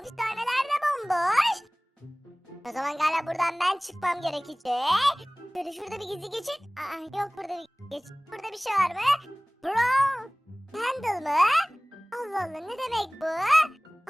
Hapishaneler de bomboş. O zaman galiba buradan ben çıkmam gerekecek. Şöyle şurada bir gizli geçit. Aa, yok burada bir geçit. Burada bir şey var mı? Bro. Handle mı? Allah Allah ne demek bu?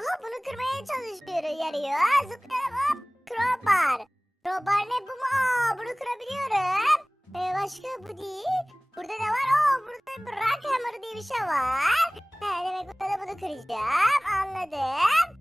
Aha bunu kırmaya çalışıyorum yarıyor. Zıplayalım hop. Crowbar. Crowbar ne bu mu? Aa bunu kırabiliyorum. Ee, başka bu değil. Burada ne var? Aa burada rock hammer diye bir şey var. Ha, demek burada bunu kıracağım. Anladım.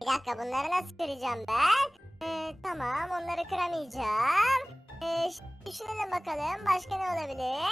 Bir dakika bunları nasıl kıracağım ben? Ee, tamam onları kıramayacağım. Ee, düşünelim bakalım başka ne olabilir?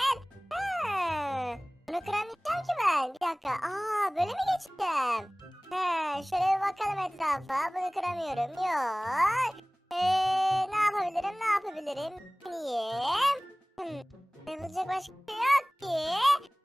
Ha, bunu kıramayacağım ki ben. Bir dakika. Aa böyle mi geçeceğim? He, şöyle bir bakalım etrafa. Bunu kıramıyorum. Yok. Ee, ne yapabilirim? Ne yapabilirim? Deneyeyim. Hmm. Yapılacak başka şey yok ki.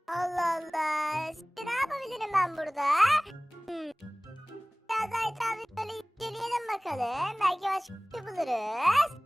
Allah Allah. Şimdi ne yapabilirim ben burada? Bakalım. Belki başka bir şey buluruz.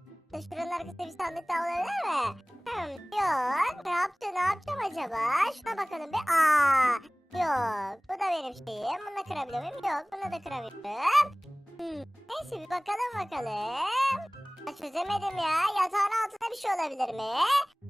Şuranın arkasında bir sandık daha olabilir mi? Hmm, yok. Ne yapacağım, ne yapacağım acaba? Şuna bakalım bir. Aa, yok. Bu da benim şeyim. Bunu da kırabiliyor muyum? Yok. Bunu da kıramıyorum. Hmm. Neyse bir bakalım bakalım. Ya çözemedim ya. Yatağın altında bir şey olabilir mi?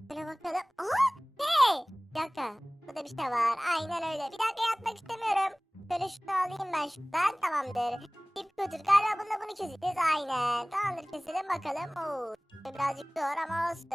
Şöyle bakalım. Aa, hey. Bir dakika. Burada bir şey var. Aynen öyle. Bir dakika yatmak istemiyorum. Şöyle şunu alayım ben şuradan. Tamamdır. İp götür. Galiba bunda bunu keseceğiz. Aynen. Tamamdır keselim bakalım. Oo, birazcık zor ama olsun.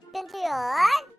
Sıkıntı yok.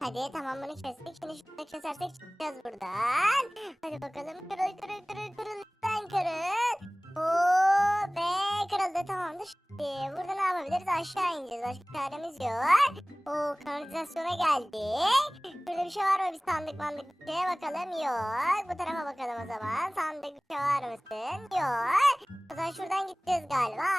Hadi tamam bunu kestik. Şimdi şurada kesersek çıkacağız buradan. Hadi bakalım. Kırıl kırıl kırıl kırıl. Lütfen kırıl. Oo, ve kırıldı tamamdır. Şimdi burada ne yapabiliriz? Aşağı ineceğiz. Başka çaremiz yok. Oo kanalizasyona geldik. Burada bir şey var mı? Bir sandık mandık bir bakalım. Yok. Bu tarafa bakalım o zaman. Sandık bir şey var mısın? Yok. O zaman şuradan gideceğiz galiba.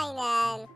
Aynen.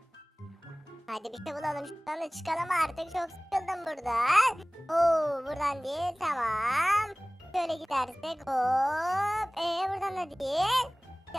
Hadi bir şey bulalım. Şuradan da çıkalım artık. Çok sıkıldım buradan. Oo buradan değil. Tamam. Şöyle gidersek hop. Ee buradan da değil.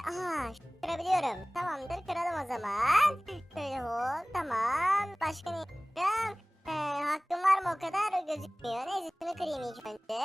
Aha kırabiliyorum. Tamamdır kıralım o zaman. Şöyle hop tamam. Başka ne yapacağım? Ee, hakkım var mı o kadar gözükmüyor. Neyse şunu kırayım ilk önce.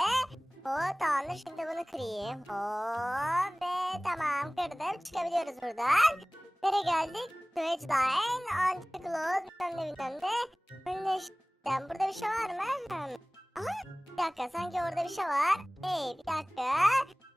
Hop tamamdır şimdi bunu kırayım. Hop ve tamam kırdım. Çıkabiliyoruz buradan. Nereye geldik? Switch line, anti-close, bilmem ne bilmem ne. Önüne işte, burada bir şey var mı? Hmm. Aha, bir dakika sanki orada bir şey var. Hey bir dakika.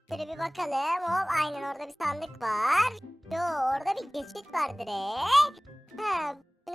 Şöyle bir bakalım. Hop aynen orada bir sandık var. Yo orada bir geçit var direkt. Ha,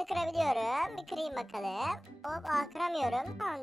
kırabiliyorum. Bir kırayım bakalım. Hop aa kıramıyorum. Tamam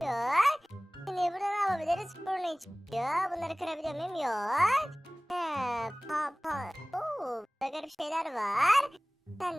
yok. Şimdi burada ne yapabiliriz? Furniture çıkıyor. Bunları kırabiliyor muyum? Yok. He, pa pa. Oo, burada garip şeyler var. Sen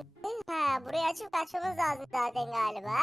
ha, burayı açıp kaçmamız lazım zaten galiba.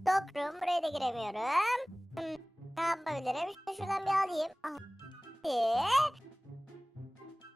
Stockroom buraya da giremiyorum. Hmm, ne yapabilirim? Şunu şuradan bir alayım. Ah.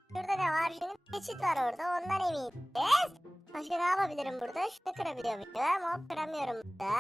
Şurada ne var? Şimdi bir geçit var orada. Ondan eminiz. Başka ne yapabilirim burada? Şunu kırabiliyor muyum? Hop kıramıyorum burada.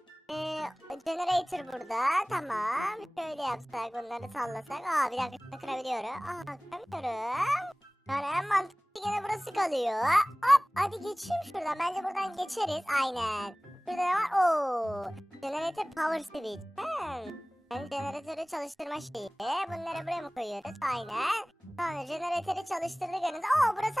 Ee, generator burada. Tamam. Şöyle yapsak bunları sallasak. Aa bir dakika şunu kırabiliyorum. Aa kıramıyorum. Yani en mantıklı gene burası kalıyor. Hop hadi geçeyim şuradan. Bence buradan geçeriz. Aynen. Burada ne var? Oo. Generator power switch. Hmm. Yani jeneratörü çalıştırma şeyi. Bunları buraya mı koyuyoruz? Aynen. Sonra jeneratörü çalıştırdık önünde. Oo burası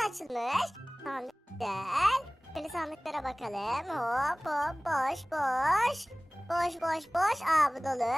açılmış. Tamam güzel. Şöyle sandıklara bakalım. Hop hop boş boş. Boş boş boş. Aa bu dolu.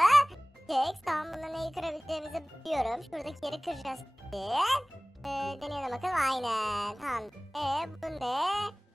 Kek. Tamam bunda neyi kırabileceğimizi biliyorum. Şuradaki yeri kıracağız. Ee, deneyelim bakalım. Aynen. Tamam. Ee bu ne?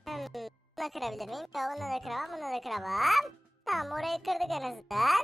Hmm. Bunu kırabilir miyim? Yok bunu da kıramam. Bunu da kıramam. Tamam orayı kırdık en azından.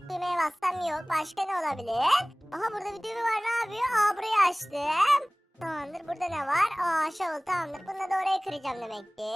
Düğmeye bassam yok. Başka ne olabilir? Aha burada bir düğme var. Ne yapıyor? Aa burayı açtım. Tamamdır. Burada ne var? Aa shovel tamamdır. Bunu da oraya kıracağım demek ki.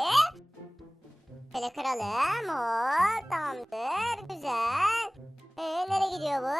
Şöyle kıralım. Hop tamamdır. Güzel. Ee, nereye gidiyor bu?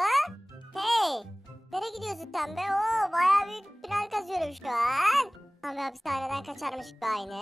Hey. Nereye gidiyorsun sen be? Oo bayağı büyük tünel kazıyorum şu an. Bir hapishaneden kaçarmış gibi aynı.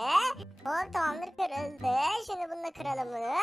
Hop tamamdır kırıldı. Şimdi bunu da kıralım bunu.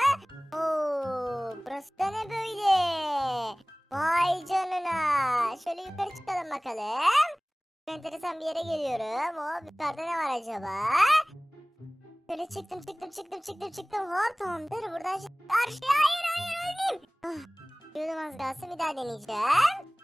Oo burası da ne böyle? Vay canına. Şöyle yukarı çıkalım bakalım. Enteresan bir yere geliyorum. Hop yukarıda ne var acaba? Şöyle çıktım çıktım çıktım çıktım çıktım. Hop tamamdır. Buradan şimdi karşıya hayır hayır ölmeyeyim. Ah, Yürüdüm az kalsın bir daha deneyeceğim.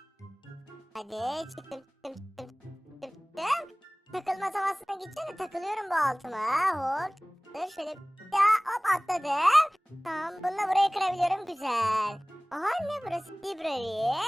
Hadi çıktım çıktım çıktım çıktım çıktım. takılma aşamasına gideceğim de takılıyorum bu altıma. Hop. Dur şöyle ya hop atladım. Tamam bununla burayı kırabiliyorum güzel. Aha ne burası library.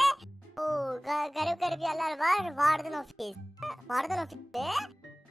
Oo ga- garip garip yerler var. Warden ofis. Ha, Warden ofisi.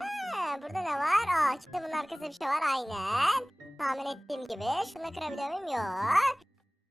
Ha, burada ne var? Aa kitabın arkasında bir şey var aynen. Tahmin ettiğim gibi. Şunu kırabiliyor muyum? Yok.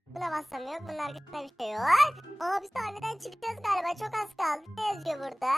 Buna bassam yok. Bunun arkasında bir şey yok. Aa biz sahneden çıkacağız galiba. Çok az kaldı. Ne yazıyor burada?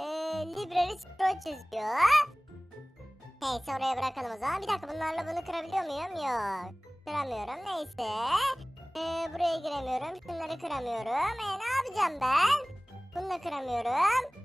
Ee, library Sprout yazıyor. Neyse oraya bırakalım o zaman. Bir dakika bunlarla bunu kırabiliyor muyum? Yok. Kıramıyorum. Neyse. Ee, buraya giremiyorum. Şunları kıramıyorum. Ee, ne yapacağım ben? Bunu da kıramıyorum.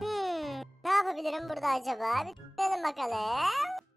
Hmm, ne yapabilirim burada acaba? Bir gidelim bakalım.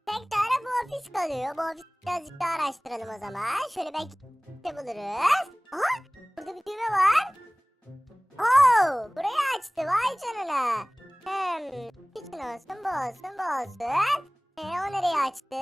Tek tane bu ofis kalıyor. Bu ofisi birazcık daha araştıralım o zaman. Şöyle belki de buluruz. Aha burada bir düğme var. Oo, burayı açtı. Vay canına. Hmm, bütün olsun, bu olsun, bu olsun. Ee, o nereye açtı?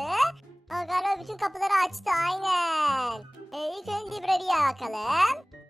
Aa, galiba bütün kapıları açtı. Aynen. Ee, ilk önce library'e bakalım.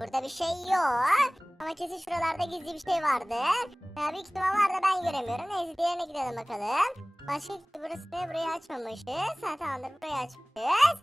Burada bir şey yok. Ama kesin şuralarda gizli bir şey vardır. Ya büyük ihtimal var da ben göremiyorum. Neyse diğerine gidelim bakalım. Başka burası ne? Burayı açmamışız. Ha tamamdır burayı açmışız.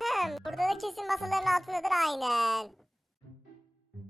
Hmm, burada da kesin masaların altındadır aynen.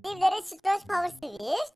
Divleri Stroch Power Switch.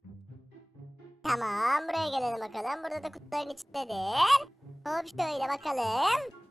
Tamam buraya gelelim bakalım. Burada da kutuların içindedir. Hop şöyle bakalım.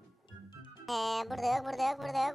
Ee, burada yok, burada yok, burada yok,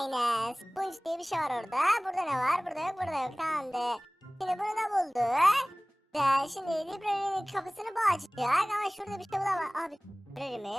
aynen. Sponge diye bir şey var orada. Burada ne var? Burada yok, burada yok. Tamamdır. Şimdi bunu da bulduk. Güzel. Şimdi library'nin kapısını bu açacak ama şurada bir şey bulamam. Abi library mi?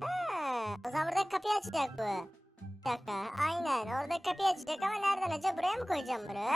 Ha, o zaman burada kapıyı açacak bu. Bir dakika. Aynen. Orada kapıyı açacak ama nereden açacak? Buraya mı koyacağım bunu?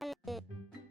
Hmm.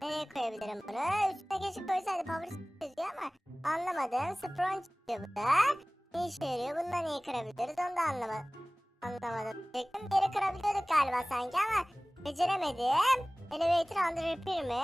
Nereye koyabilirim bunu? Üstüne keşke koysaydı power yazıyor ama anlamadım. Sprung çıkıyor burada. Ne işe yarıyor? Bundan neyi kırabiliriz? Onu da anlamadım. Anlamadım. Yere kırabiliyorduk galiba sanki ama beceremedim. Elevator under repair mi?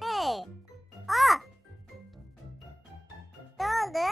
Hey. Aa! Ne oldu?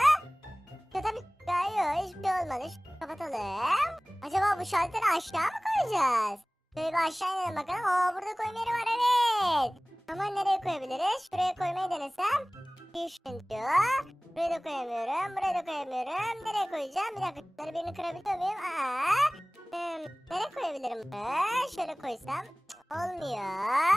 Kötü bir şey. Hiçbir şey olmadı. Şunu kapatalım. Acaba bu şalteri aşağı mı koyacağız? Şöyle bir aşağı inelim bakalım. Aa burada koyma yeri var evet. Ama nereye koyabiliriz? Şuraya koymayı denesem. Düşün diyor. Buraya da koyamıyorum. Buraya da koyamıyorum. Nereye koyacağım? Bir dakika. Şunları birini kırabiliyor muyum? Aa. Hmm, nereye koyabilirim bunu? Şöyle koysam. Olmuyor.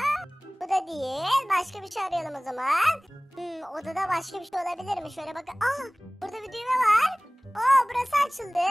Bu da değil. Başka bir şey arayalım o zaman. Hmm, odada başka bir şey olabilir mi? Şöyle bakın. Aa, burada bir düğme var. Aa, burası açıldı.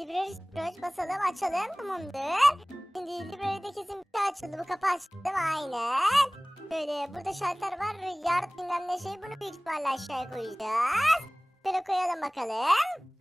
Library Storage basalım açalım. Tamamdır. Şimdi library'de kesin bir şey açıldı. Bu kapı mi? Aynen. Böyle burada şalter var. Yard bilmem ne şey. Bunu büyük ihtimalle aşağıya koyacağız. Şöyle koyalım bakalım.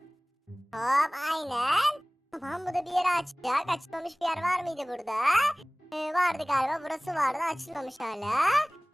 Hop aynen. Tamam bu da bir yere açacak. Açılmamış bir yer var mıydı burada? Ee, vardı galiba. Burası vardı. Açılmamış hala.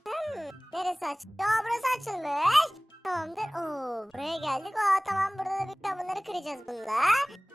Hmm, neresi açıldı? Aa burası açılmış. Tamamdır. Oo, buraya geldik. Aa tamam burada da bir bunları kıracağız bununla.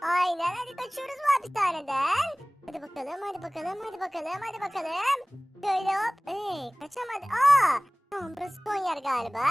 Aynen hadi kaçıyoruz bu hapishaneden. Hadi bakalım hadi bakalım hadi bakalım hadi bakalım. Şöyle hop. Ee, kaçamadı. Aa tamam burası son yer galiba.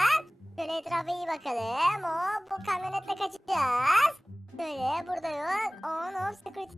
Şöyle etrafa iyi bakalım. Hop bu kamyonetle kaçacağız. Şöyle burada yok. On off security.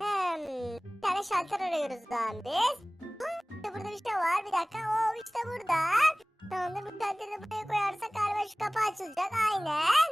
Hmm, bir tane şalter arıyoruz zaman biz. İşte burada bir şey var. Bir dakika. Oo işte burada. Tamamdır bu şalteri buraya koyarsak galiba şu kapı açılacak. Aynen.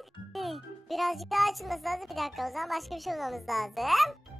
Birazcık daha açılması lazım. Bir dakika o zaman başka bir şey bulmamız lazım.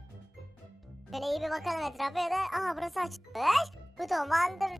Şöyle iyi bir bakalım etrafa ya da... Aha burası açılmış. Buton Wonder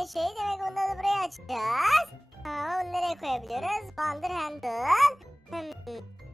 de şey demek bunları da buraya açacağız. Tamam bunu nereye koyabiliyoruz? Wonder Handle. Hmm.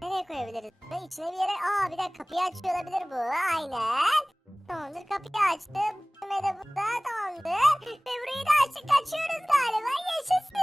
Nereye koyabiliriz? İçine bir yere... Aa bir dakika kapıyı açıyor olabilir bu. Aynen. Tamamdır kapıyı açtı. Düğme de burada tamamdır. Ve burayı da açtık kaçıyoruz galiba. Yaşasın.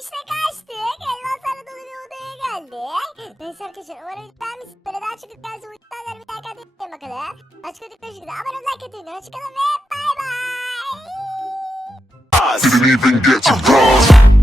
İşte kaçtık. Elmaslarla dolu bir odaya geldik. Neyse arkadaşlar umarım beğenmişsiniz. Böyle daha çok yüklerse bu bir atlayın bakalım. Açık ödükler şekilde abone olmayı like atın. Hoşçakalın ve bay bay. Didn't even get to cross.